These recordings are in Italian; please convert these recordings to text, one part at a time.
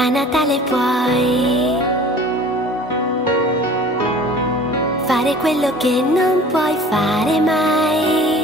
A Natale puoi fare quello che non puoi fare mai.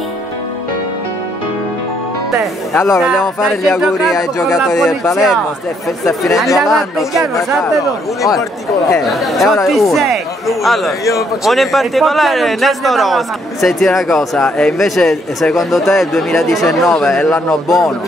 Allora vogliamo fare gli auguri ai giocatori del Palermo, sta, finendo l'anno. c'è Natale. Oh, eh, e ora uno. Allora, uno in particolare è Nesto Rossi. Senti una cosa, e invece secondo te il 2019 è l'anno buono?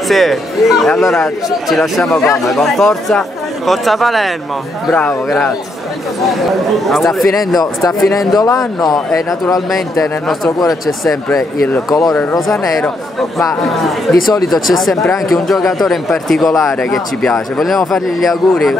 Sì, E allora ci- ci lasciamo come? Con forza? Forza Palermo. Bravo, grazie. Sta finendo, finendo l'anno e naturalmente nel nostro cuore c'è sempre il colore rosa-nero, ma di solito c'è sempre anche un giocatore in particolare che ci piace. Vogliamo fargli gli auguri a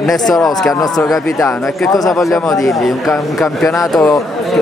Nesto Roschi, al nostro capitano, e che cosa vogliamo dirgli? Un, ca- un campionato Un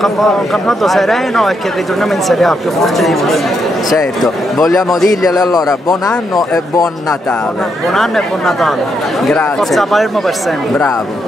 campionato sereno e che ritorniamo in Serie A più forte di prima. certo, vogliamo dirglielo allora buon anno e buon Natale. Buon anno e buon Natale. Grazie. Forza Palermo per sempre. Bravo.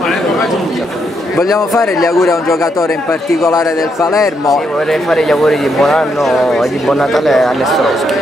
Vogliamo fare gli auguri a un giocatore in particolare del Palermo? Vorrei fare gli auguri di buon anno e di buon Natale a Nestroschi.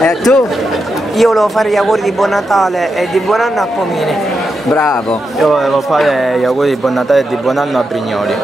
E tu? Io volevo fare gli auguri di buon Natale e di buon anno a Pomini. Bravo. Io volevo fare gli auguri di buon Natale e di buon anno a Brignoli.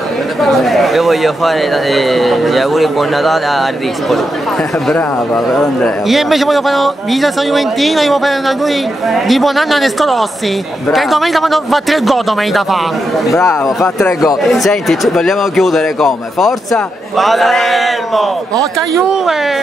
Io voglio fare gli auguri di buon Natale a Rispoli. Bravo Andrea. Io invece voglio fare, visto sono Juventino, io voglio fare una lui di buon anno a Nesto Rossi. Bravo. Che domenica quando fa tre gol domenica fa. Bravo, fa tre gol. Senti, vogliamo chiudere come? Forza? Palermo. Forza Juve!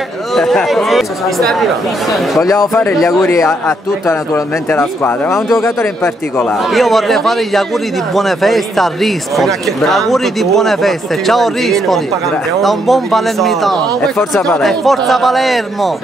Vogliamo fare gli auguri a, a tutta naturalmente la squadra, ma a un giocatore in particolare. Io vorrei fare gli auguri di buone feste a Rispoli. Auguri di buone feste. Ciao Rispoli. Da un buon palermitano. E forza E Palermo. forza Palermo.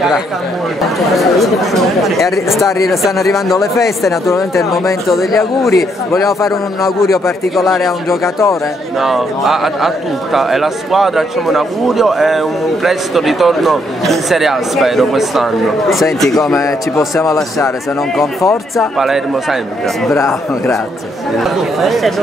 E arri- sta arri- stanno arrivando le feste, naturalmente è il momento degli auguri. Vogliamo fare un, augurio particolare a un giocatore? No, a, a- a tutta, e la squadra facciamo un augurio e un presto ritorno in Serie A spero quest'anno. Senti come ci possiamo lasciare se non con forza? Palermo sempre. Bravo, grazie.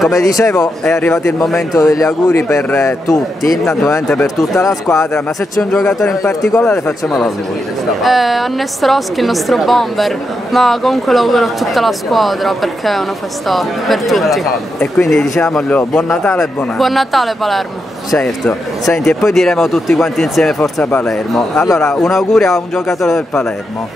Come dicevo è arrivato il momento degli auguri per eh, tutti, naturalmente per tutta la squadra, ma se c'è un giocatore in particolare facciamolo a lui. Eh, a Nestorowski il nostro bomber, ma comunque lo auguro a tutta la squadra perché è una festa per tutti. E quindi diciamolo buon Natale e buon anno. Buon Natale Palermo. Certo, senti e poi diremo tutti quanti insieme Forza Palermo. Allora, un augurio a un giocatore del Palermo.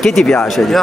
Chi ti piace? Più?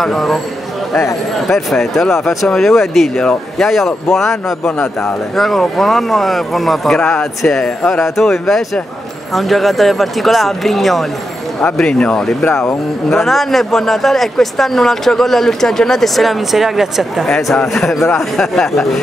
Eh, perfetto, allora facciamo gli auguri e diglielo. Iaiolo, buon anno e buon Natale. Eccolo, buon anno e buon Natale. Grazie. Ora tu invece? A un giocatore particolare a Brignoli. A Brignoli, bravo. Un, un Buon grande- anno e buon Natale e quest'anno un altro gol all'ultima giornata e saremo in Serie A grazie a te. Esatto, bravo.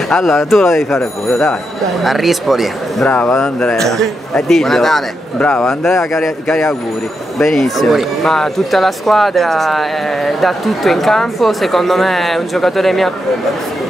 Allora tu lo devi fare pure, dai. A Rispoli. Bravo Andrea. E diglielo. Buon Natale. Bravo Andrea, cari, cari auguri. Benissimo. Ma tutta la squadra eh, dà tutto in campo, secondo me è un giocatore mi ha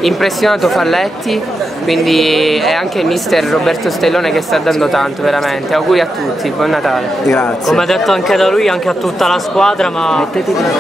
impressionato Falletti, quindi è anche il mister Roberto Stellone che sta dando tanto veramente. Auguri a tutti, buon Natale. Grazie. Come detto anche da lui, anche a tutta la squadra, ma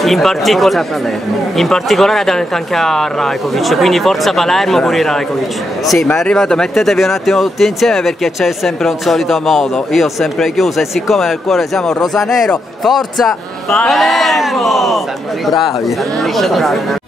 in, Palermo. in particolare anche a Rajkovic, quindi forza Palermo pure Rajkovic. Sì, ma è arrivato, mettetevi un attimo tutti insieme perché c'è sempre un solito modo. Io ho sempre chiuso e siccome nel cuore siamo rosanero, forza Palermo! bravi.